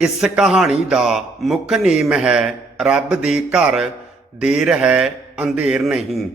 ਇਸ ਕਹਾਣੀ ਦਾ ਮੁੱਖ ਨੇਮ ਹੈ, ਰੱਬ ਦੇ ਘਰ, ਦੇਰ ਹੈ, ਅੰਧੇਰ ਨਹੀਂ।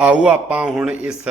ਆਓ ਆਪਾਂ ਹੁਣ ਇਸ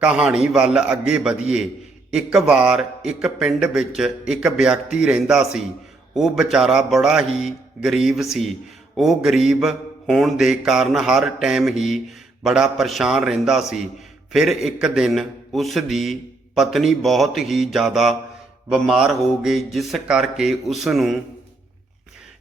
ਕਹਾਣੀ ਵੱਲ ਅੱਗੇ ਵਧੀਏ। ਇੱਕ ਵਾਰ ਇੱਕ ਪਿੰਡ ਵਿੱਚ ਇੱਕ ਵਿਅਕਤੀ ਰਹਿੰਦਾ ਸੀ। ਉਹ ਵਿਚਾਰਾ ਬੜਾ ਹੀ ਗਰੀਬ ਸੀ। ਉਹ ਗਰੀਬ ਹੋਣ ਦੇ ਕਾਰਨ ਹਰ ਟਾਈਮ ਹੀ ਬੜਾ ਪਰੇਸ਼ਾਨ ਰਹਿੰਦਾ ਸੀ। ਫਿਰ ਇੱਕ ਦਿਨ ਉਸ ਦੀ ਪਤਨੀ ਬਹੁਤ ਹੀ ਜ਼ਿਆਦਾ ਬਿਮਾਰ ਹੋ ਗਈ, ਜਿਸ ਕਰਕੇ ਉਸ ਨੂੰ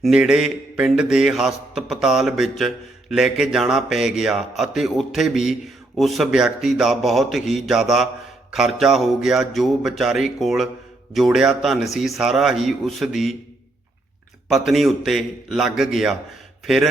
ਨੇੜੇ ਪਿੰਡ ਦੇ ਹਸਪਤਾਲ ਵਿੱਚ ਲੈ ਕੇ ਜਾਣਾ ਪੈ ਗਿਆ ਅਤੇ ਉੱਥੇ ਵੀ ਉਸ ਵਿਅਕਤੀ ਦਾ ਬਹੁਤ ਹੀ ਜ਼ਿਆਦਾ ਖਰਚਾ ਹੋ ਗਿਆ, ਜੋ ਵਿਚਾਰੇ ਕੋਲ ਜੋੜਿਆ ਧਨ ਸੀ, ਸਾਰਾ ਹੀ ਉਸ ਦੀ ਪਤਨੀ ਉੱਤੇ ਲੱਗ ਗਿਆ। ਫਿਰ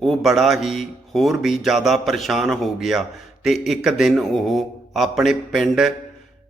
ਉਹ ਬੜਾ ਹੀ ਹੋਰ ਵੀ ਜ਼ਿਆਦਾ ਪਰੇਸ਼ਾਨ ਹੋ ਗਿਆ ਤੇ ਇੱਕ ਦਿਨ ਉਹ ਆਪਣੇ ਪਿੰਡ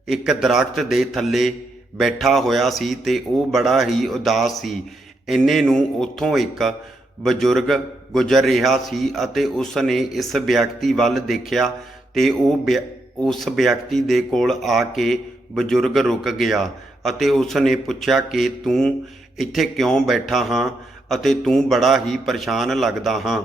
ਇੱਕ ਦਰਖਤ ਦੇ ਥੱਲੇ ਬੈਠਾ ਹੋਇਆ ਸੀ ਤੇ ਉਹ ਬੜਾ ਹੀ ਉਦਾਸ ਸੀ। ਇੰਨੇ ਨੂੰ ਉੱਥੋਂ ਇੱਕ ਬਜ਼ੁਰਗ ਗੁਜ਼ਰ ਰਿਹਾ ਸੀ ਅਤੇ ਉਸ ਨੇ ਇਸ ਵਿਅਕਤੀ ਵੱਲ ਦੇਖਿਆ ਤੇ ਉਹ ਵਿਅ- ਉਸ ਵਿਅਕਤੀ ਦੇ ਕੋਲ ਆ ਕੇ ਬਜ਼ੁਰਗ ਰੁਕ ਗਿਆ ਅਤੇ ਉਸ ਨੇ ਪੁੱਛਿਆ ਕਿ ਤੂੰ ਇੱਥੇ ਕਿਉਂ ਬੈਠਾ ਹਾਂ ਅਤੇ ਤੂੰ ਬੜਾ ਹੀ ਪਰੇਸ਼ਾਨ ਲੱਗਦਾ ਹਾਂ।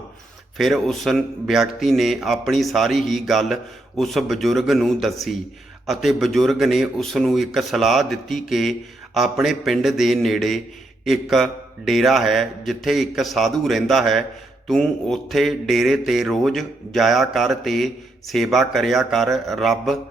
ਫਿਰ ਉਸ ਵਿਅਕਤੀ ਨੇ ਆਪਣੀ ਸਾਰੀ ਹੀ ਗੱਲ ਉਸ ਬਜ਼ੁਰਗ ਨੂੰ ਦੱਸੀ। ਅਤੇ ਬਜ਼ੁਰਗ ਨੇ ਉਸ ਨੂੰ ਇੱਕ ਸਲਾਹ ਦਿੱਤੀ ਕਿ ਆਪਣੇ ਪਿੰਡ ਦੇ ਨੇੜੇ ਇੱਕ ਡੇਰਾ ਹੈ, ਜਿੱਥੇ ਇੱਕ ਸਾਧੂ ਰਹਿੰਦਾ ਹੈ। ਤੂੰ ਉੱਥੇ ਡੇਰੇ ਤੇ ਰੋਜ਼ ਜਾਇਆ ਕਰ ਤੇ ਸੇਵਾ ਕਰਿਆ ਕਰ। ਰੱਬ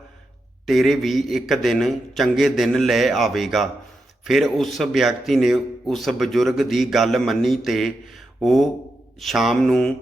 ਤੇਰੇ ਵੀ ਇੱਕ ਦਿਨ ਚੰਗੇ ਦਿਨ ਲੈ ਆਵੇਗਾ। ਫਿਰ ਉਸ ਵਿਅਕਤੀ ਨੇ ਉਸ ਬਜ਼ੁਰਗ ਦੀ ਗੱਲ ਮੰਨੀ ਤੇ ਉਹ ਸ਼ਾਮ ਨੂੰ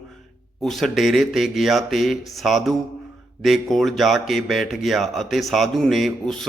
ਉਸ ਡੇਰੇ ਤੇ ਗਿਆ ਤੇ ਸਾਧੂ ਦੇ ਕੋਲ ਜਾ ਕੇ ਬੈਠ ਗਿਆ ਅਤੇ ਸਾਧੂ ਨੇ ਉਸ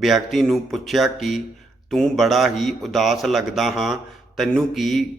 ਵਿਅਕਤੀ ਨੂੰ ਪੁੱਛਿਆ ਕਿ ਤੂੰ ਬੜਾ ਹੀ ਉਦਾਸ ਲੱਗਦਾ ਹਾਂ, ਤੈਨੂੰ ਕੀ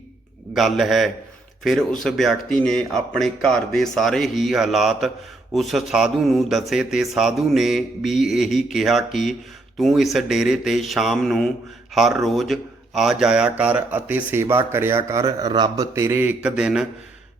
ਗੱਲ ਹੈ? ਫਿਰ ਉਸ ਵਿਅਕਤੀ ਨੇ ਆਪਣੇ ਘਰ ਦੇ ਸਾਰੇ ਹੀ ਹਾਲਾਤ ਉਸ ਸਾਧੂ ਨੂੰ ਦੱਸੇ ਤੇ ਸਾਧੂ ਨੇ ਵੀ ਇਹੀ ਕਿਹਾ ਕਿ ਤੂੰ ਇਸ ਡੇਰੇ ਤੇ ਸ਼ਾਮ ਨੂੰ ਹਰ ਰੋਜ਼ ਆ ਜਾਇਆ ਕਰ ਅਤੇ ਸੇਵਾ ਕਰਿਆ ਕਰ, ਰੱਬ ਤੇਰੇ ਇੱਕ ਦਿਨ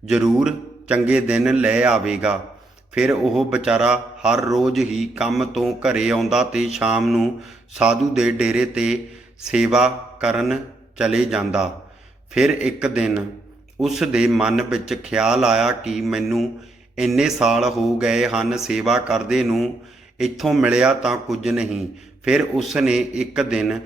ਜ਼ਰੂਰ ਚੰਗੇ ਦਿਨ ਲੈ ਆਵੇਗਾ। ਫਿਰ ਉਹ ਵਿਚਾਰਾ ਹਰ ਰੋਜ਼ ਹੀ ਕੰਮ ਤੋਂ ਘਰੇ ਆਉਂਦਾ ਤੇ ਸ਼ਾਮ ਨੂੰ ਸਾਧੂ ਦੇ ਡੇਰੇ ਤੇ ਸੇਵਾ ਕਰਨ ਚਲੇ ਜਾਂਦਾ। ਫਿਰ ਇੱਕ ਦਿਨ ਉਸ ਦੇ ਮਨ ਵਿੱਚ ਖਿਆਲ ਆਇਆ ਕਿ ਮੈਨੂੰ ਇੰਨੇ ਸਾਲ ਹੋ ਗਏ ਹਨ ਸੇਵਾ ਕਰਦੇ ਨੂੰ, ਇੱਥੋਂ ਮਿਲਿਆ ਤਾਂ ਕੁਝ ਨਹੀਂ। ਫਿਰ ਉਸ ਨੇ ਇੱਕ ਦਿਨ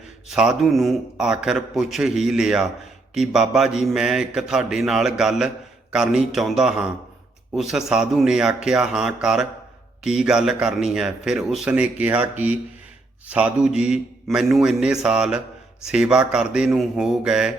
ਸਾਧੂ ਨੂੰ ਆਖਰ ਪੁੱਛ ਹੀ ਲਿਆ ਕਿ ਬਾਬਾ ਜੀ, ਮੈਂ ਇੱਕ ਤੁਹਾਡੇ ਨਾਲ ਗੱਲ ਕਰਨੀ ਚਾਹੁੰਦਾ ਹਾਂ। ਉਸ ਸਾਧੂ ਨੇ ਆਖਿਆ, ਹਾਂ ਕਰ, ਕੀ ਗੱਲ ਕਰਨੀ ਹੈ? ਫਿਰ ਉਸ ਨੇ ਕਿਹਾ ਕਿ, ਸਾਧੂ ਜੀ, ਮੈਨੂੰ ਇੰਨੇ ਸਾਲ ਸੇਵਾ ਕਰਦੇ ਨੂੰ ਹੋ ਗਏ,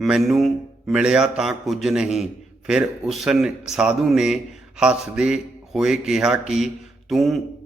ਮੈਨੂੰ ਮਿਲਿਆ ਤਾਂ ਕੁਝ ਨਹੀਂ। ਫਿਰ ਉਸ ਸਾਧੂ ਨੇ ਹੱਸਦੇ ਹੋਏ ਕਿਹਾ ਕਿ, ਤੂੰ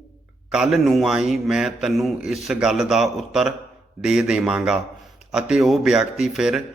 ਕੱਲ ਨੂੰ ਆਈ, ਮੈਂ ਤੈਨੂੰ ਇਸ ਗੱਲ ਦਾ ਉੱਤਰ ਦੇ ਦੇਵਾਂਗਾ। ਅਤੇ ਉਹ ਵਿਅਕਤੀ ਫਿਰ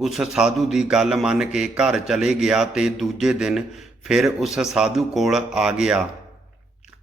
ਉਸ ਸਾਧੂ ਦੀ ਗੱਲ ਮੰਨ ਕੇ ਘਰ ਚਲੇ ਗਿਆ ਤੇ ਦੂਜੇ ਦਿਨ ਫਿਰ ਉਸ ਸਾਧੂ ਕੋਲ ਆ ਗਿਆ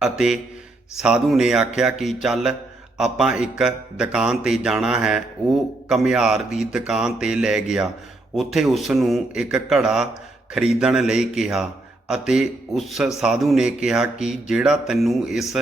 ਅਤੇ ਸਾਧੂ ਨੇ ਆਖਿਆ ਕਿ ਚੱਲ ਆਪਾਂ ਇੱਕ ਦੁਕਾਨ ਤੇ ਜਾਣਾ ਹੈ। ਉਹ ਕਮਿਆਰ ਦੀ ਦੁਕਾਨ ਤੇ ਲੈ ਗਿਆ। ਉੱਥੇ ਉਸ ਨੂੰ ਇੱਕ ਘੜਾ ਖਰੀਦਣ ਲਈ ਕਿਹਾ ਅਤੇ ਉਸ ਸਾਧੂ ਨੇ ਕਿਹਾ ਕਿ ਜਿਹੜਾ ਤੈਨੂੰ ਇਸ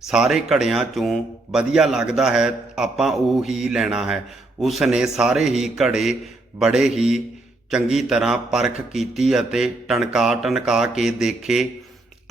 ਸਾਰੇ ਘੜਿਆਂ ਚੋਂ ਵਧੀਆ ਲੱਗਦਾ ਹੈ, ਆਪਾਂ ਉਹ ਹੀ ਲੈਣਾ ਹੈ। ਉਸ ਨੇ ਸਾਰੇ ਹੀ ਘੜੇ ਬੜੇ ਹੀ ਚੰਗੀ ਤਰ੍ਹਾਂ ਪਰਖ ਕੀਤੀ ਅਤੇ ਟਣਕਾ ਟਣਕਾ ਕੇ ਦੇਖੇ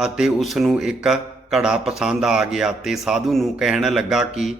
ਅਤੇ ਉਸ ਨੂੰ ਇੱਕ ਘੜਾ ਪਸੰਦ ਆ ਗਿਆ ਤੇ ਸਾਧੂ ਨੂੰ ਕਹਿਣ ਲੱਗਾ ਕਿ,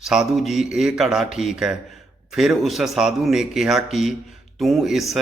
ਸਾਧੂ ਜੀ, ਇਹ ਘੜਾ ਠੀਕ ਹੈ। ਫਿਰ ਉਸ ਸਾਧੂ ਨੇ ਕਿਹਾ ਕਿ, ਤੂੰ ਇਸ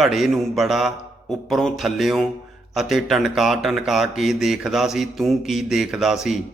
ਘੜੇ ਨੂੰ ਬੜਾ ਉੱਪਰੋਂ ਥੱਲਿਓਂ ਅਤੇ ਟਣਕਾ ਟਣਕਾ ਕੇ ਦੇਖਦਾ ਸੀ, ਤੂੰ ਕੀ ਦੇਖਦਾ ਸੀ?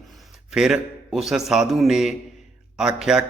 ਫਿਰ ਉਸ ਸਾਧੂ ਨੇ ਆਖਿਆ,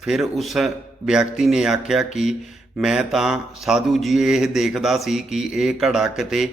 ਫਿਰ ਉਸ ਵਿਅਕਤੀ ਨੇ ਆਖਿਆ ਕਿ ਮੈਂ ਤਾਂ ਸਾਧੂ ਜੀ ਇਹ ਦੇਖਦਾ ਸੀ ਕਿ ਇਹ ਘੜਾ ਕਿਤੇ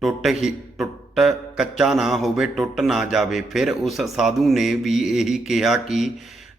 ਟੁੱਟ ਹੀ, ਟੁੱਟ ਕੱਚਾ ਨਾ ਹੋਵੇ, ਟੁੱਟ ਨਾ ਜਾਵੇ। ਫਿਰ ਉਸ ਸਾਧੂ ਨੇ ਵੀ ਇਹੀ ਕਿਹਾ ਕਿ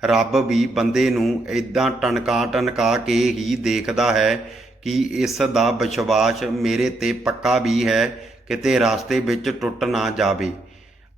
ਰੱਬ ਵੀ ਬੰਦੇ ਨੂੰ ਇਦਾਂ ਟਨਕਾ ਟਨਕਾ ਕੇ ਹੀ ਦੇਖਦਾ ਹੈ ਕਿ ਇਸ ਦਾ ਵਿਸ਼ਵਾਸ ਮੇਰੇ ਤੇ ਪੱਕਾ ਵੀ ਹੈ, ਕਿਤੇ ਰਾਸਤੇ ਵਿੱਚ ਟੁੱਟ ਨਾ ਜਾਵੇ।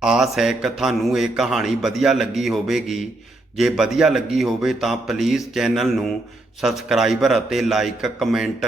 ਆਸ ਹੈ ਕਿ ਤੁਹਾਨੂੰ ਇਹ ਕਹਾਣੀ ਵਧੀਆ ਲੱਗੀ ਹੋਵੇਗੀ। ਜੇ ਵਧੀਆ ਲੱਗੀ ਹੋਵੇ ਤਾਂ ਪਲੀਜ਼ ਚੈਨਲ ਨੂੰ ਸਬਸਕ੍ਰਾਈਬਰ ਅਤੇ ਲਾਈਕ ਕਮੈਂਟ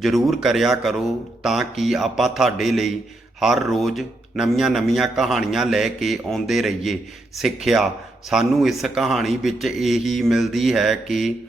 ਜ਼ਰੂਰ ਕਰਿਆ ਕਰੋ ਤਾਂ ਕਿ ਆਪਾਂ ਤੁਹਾਡੇ ਲਈ ਹਰ ਰੋਜ਼ ਨਵੀਆਂ-ਨਵੀਆਂ ਕਹਾਣੀਆਂ ਲੈ ਕੇ ਆਉਂਦੇ ਰਹੀਏ। ਸਿੱਖਿਆ, ਸਾਨੂੰ ਇਸ ਕਹਾਣੀ ਵਿੱਚ ਇਹੀ ਮਿਲਦੀ ਹੈ ਕਿ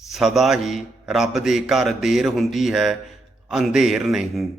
ਸਦਾ ਹੀ ਰੱਬ ਦੇ ਘਰ ਦੇਰ ਹੁੰਦੀ ਹੈ, ਅੰਧੇਰ ਨਹੀਂ।